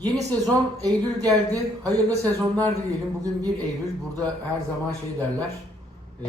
Yeni sezon Eylül geldi. Hayırlı sezonlar dileyelim. Bugün 1 Eylül. Burada her zaman şey derler. E,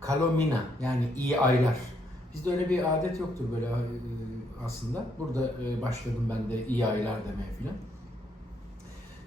Kalomina yani iyi aylar. Bizde öyle bir adet yoktur böyle e, aslında. Burada e, başladım ben de iyi aylar demeye filan.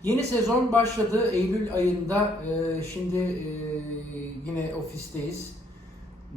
Yeni sezon başladı Eylül ayında. E, şimdi e, yine ofisteyiz.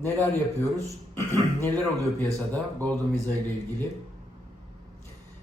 Neler yapıyoruz? Neler oluyor piyasada Golden Visa ile ilgili?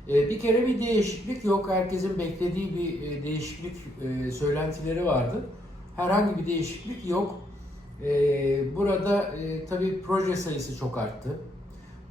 E, bir kere bir değişiklik yok. Herkesin beklediği bir e, değişiklik e, söylentileri vardı. Herhangi bir değişiklik yok. E, burada e, tabii proje sayısı çok arttı.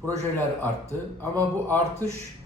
Projeler arttı ama bu artış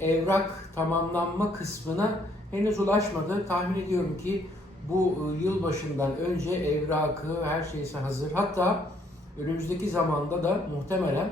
evrak tamamlanma kısmına henüz ulaşmadı. Tahmin ediyorum ki bu yıl başından önce evrakı her şeyse hazır. Hatta önümüzdeki zamanda da muhtemelen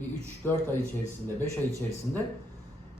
bir 3-4 ay içerisinde, 5 ay içerisinde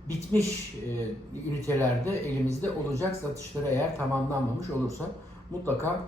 bitmiş e, ünitelerde elimizde olacak satışları eğer tamamlanmamış olursa mutlaka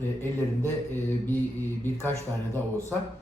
e, ellerinde e, bir e, birkaç tane de olsa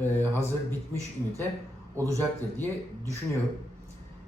e, hazır bitmiş ünite olacaktır diye düşünüyorum.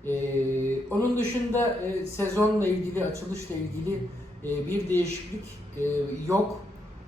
E, onun dışında e, sezonla ilgili, açılışla ilgili e, bir değişiklik e, yok.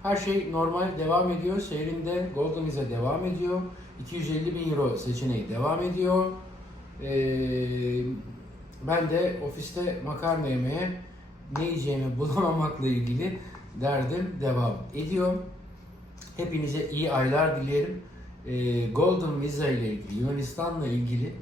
Her şey normal devam ediyor. Seyrinde Golden Visa devam ediyor. 250 bin euro seçeneği devam ediyor. Ee, ben de ofiste makarna yemeye ne yiyeceğimi bulamamakla ilgili derdim devam ediyor. Hepinize iyi aylar dilerim. Ee, Golden Visa ile ilgili, Yunanistan'la ilgili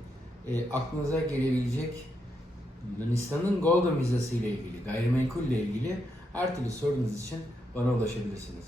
e, aklınıza gelebilecek Yunanistan'ın Golden Visası ile ilgili, gayrimenkul ile ilgili her türlü sorunuz için bana ulaşabilirsiniz.